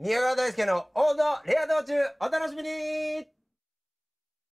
宮川大輔の王道レア道中お楽しみに